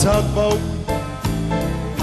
tugboat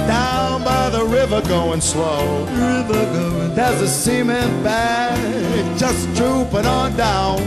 down by the river going slow. River going. There's a cement bag just drooping on down.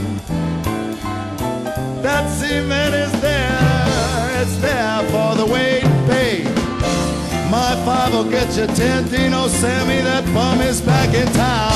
That cement is there, it's there for the weight pay. My five will get you ten, Dino Sammy, that bum is back in town.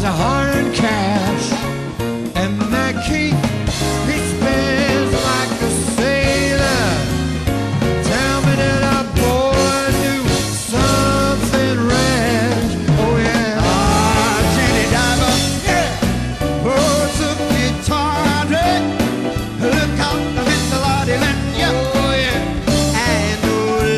is a heart.